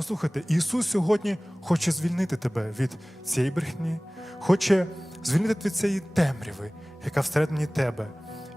Послухайте, Ісус сьогодні хоче звільнити тебе від цієї брехні, хоче звільнити від цієї темряви, яка всередині тебе.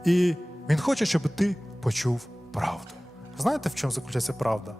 І Він хоче, щоб ти почув правду. Знаєте, в чому заключається правда?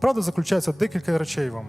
Правда заключається декілька речей вам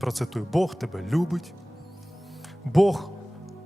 процитую. Бог тебе любить, Бог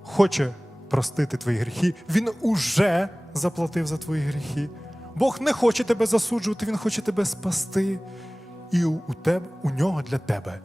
хоче простити твої гріхи, Він уже заплатив за твої гріхи. Бог не хоче тебе засуджувати, Він хоче тебе спасти. І у, тебе, у нього для тебе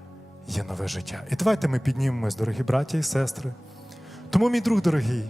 є нове життя. І давайте ми піднімемось, дорогі браті і сестри. Тому, мій друг дорогий,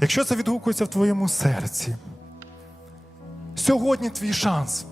якщо це відгукується в твоєму серці, сьогодні твій шанс.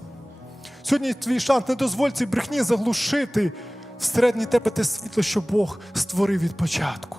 Сьогодні твій шанс не дозволь цій брехні заглушити всередині тебе те світло, що Бог створив від початку.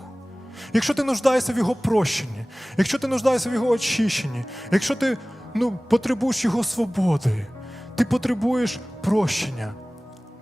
Якщо ти нуждаєшся в його прощенні, якщо ти нуждаєшся в його очищенні, якщо ти ну, потребуєш його свободи, ти потребуєш прощення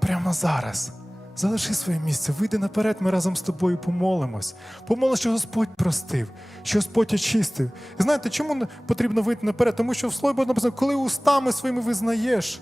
прямо зараз. Залиши своє місце, вийди наперед, ми разом з тобою помолимось. Помолимось, що Господь простив, що Господь очистив. І знаєте, чому потрібно вийти наперед? Тому що в Слові Божому написано, коли устами своїми визнаєш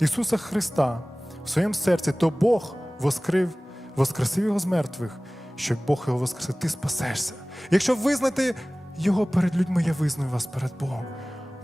Ісуса Христа в своєму серці, то Бог воскрив, воскресив його з мертвих, щоб Бог його воскресив, ти спасешся. Якщо визнати його перед людьми, я визнаю вас перед Богом.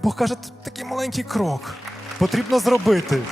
Бог каже, такий маленький крок потрібно зробити.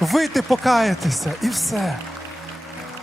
Вийти, покаятися і все.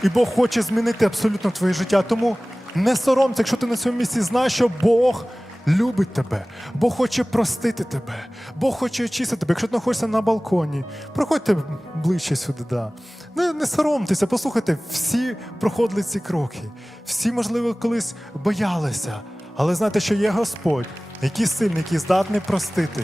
І Бог хоче змінити абсолютно твоє життя. Тому не соромся, якщо ти на цьому місці знаєш, що Бог любить тебе, Бог хоче простити тебе, Бог хоче очистити тебе. Якщо ти знаходишся на балконі, проходьте ближче сюди. Да. Не, не соромтеся, послухайте, всі проходили ці кроки, всі, можливо, колись боялися. Але знайте, що є Господь, який сильний, який здатний простити,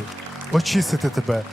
очистити тебе.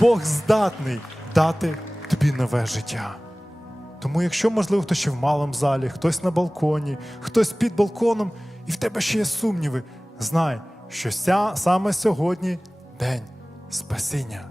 Бог здатний дати тобі нове життя. Тому, якщо, можливо, хтось ще в малому залі, хтось на балконі, хтось під балконом, і в тебе ще є сумніви, знай, що ся, саме сьогодні день спасіння,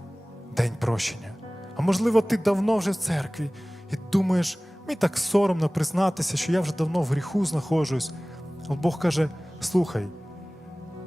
день прощення. А можливо, ти давно вже в церкві і думаєш, мені так соромно признатися, що я вже давно в гріху знаходжусь. Але Бог каже: слухай,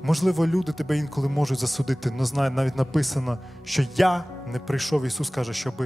Можливо, люди тебе інколи можуть засудити, але знає, навіть написано, що я не прийшов, Ісус каже, щоб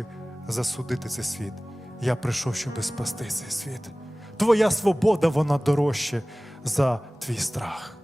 засудити цей світ. Я прийшов, щоб спасти цей світ. Твоя свобода, вона дорожче за твій страх.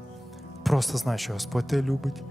Просто знай, що Господь тебе любить,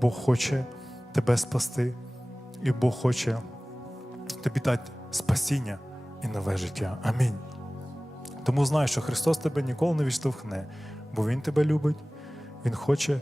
Бог хоче тебе спасти, і Бог хоче тобі дати спасіння і нове життя. Амінь. Тому знай, що Христос тебе ніколи не відштовхне, бо Він тебе любить, Він хоче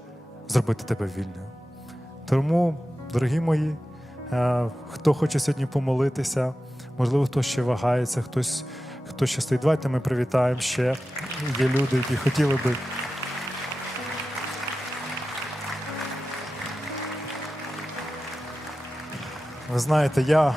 зробити тебе вільним. Тому, дорогі мої, е, хто хоче сьогодні помолитися, можливо, хтось ще вагається, хтось, хто ще стоїть. Давайте ми привітаємо ще. Є люди, які хотіли би. Ви знаєте, я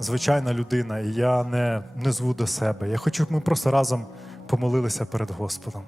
звичайна людина, і я не, не зву до себе. Я хочу, щоб ми просто разом помолилися перед Господом.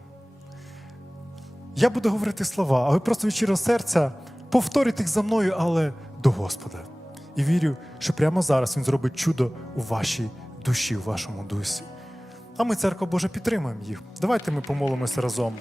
Я буду говорити слова, а ви просто від щирого серця повторюйте їх за мною, але до Господа. І вірю, що прямо зараз Він зробить чудо у вашій душі, у вашому дусі. А ми, церква Божа, підтримуємо їх. Давайте ми помолимося разом.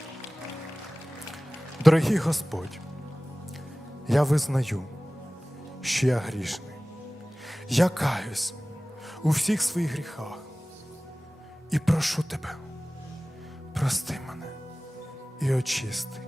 Дорогий Господь, я визнаю, що я грішний. Я каюсь у всіх своїх гріхах і прошу тебе, прости мене і очисти.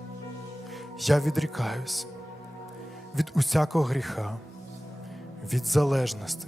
Я відрікаюсь від усякого гріха, від залежності,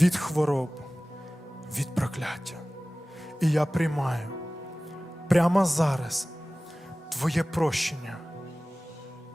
від хвороб, від прокляття. І я приймаю прямо зараз Твоє прощення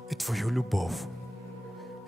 і Твою любов.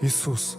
Ісус,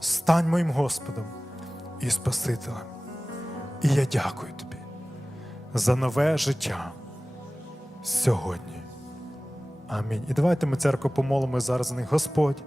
стань моїм Господом і Спасителем. І я дякую тобі за нове життя сьогодні. Амінь. І давайте ми, церква, помолимося зараз за них. Господь,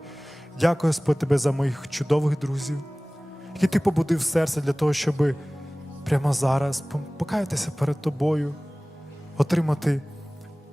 дякую, Господь, Тебе за моїх чудових друзів, які ти побудив серце для того, щоб прямо зараз покаятися перед тобою, отримати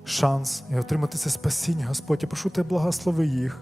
шанс і отримати це спасіння. Господь, я прошу тебе, благослови їх.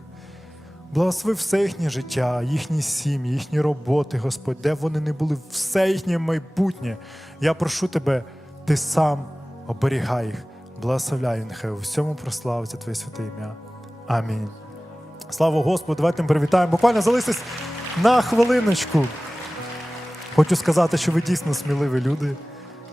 Благослови все їхнє життя, їхні сім'ї, їхні роботи, Господь, де вони не були, все їхнє майбутнє. Я прошу тебе, ти сам оберігай їх, благословляй, нехай у всьому прославиться Твоє святе ім'я. Амінь. Слава Господу, давайте ми привітаємо. Буквально залишитись на хвилиночку. Хочу сказати, що ви дійсно сміливі люди,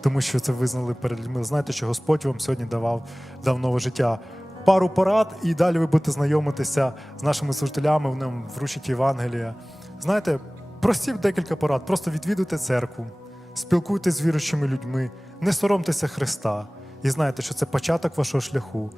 тому що це визнали перед людьми. Знаєте, що Господь вам сьогодні давав, дав нове життя. Пару порад, і далі ви будете знайомитися з нашими служителями, вони вам вручать Євангелія. Знаєте, прості декілька порад. Просто відвідуйте церкву, спілкуйтесь з віруючими людьми, не соромтеся Христа. І знаєте, що це початок вашого шляху,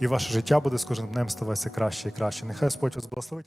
і ваше життя буде з кожним днем ставатися краще і краще. Нехай Господь вас благословить.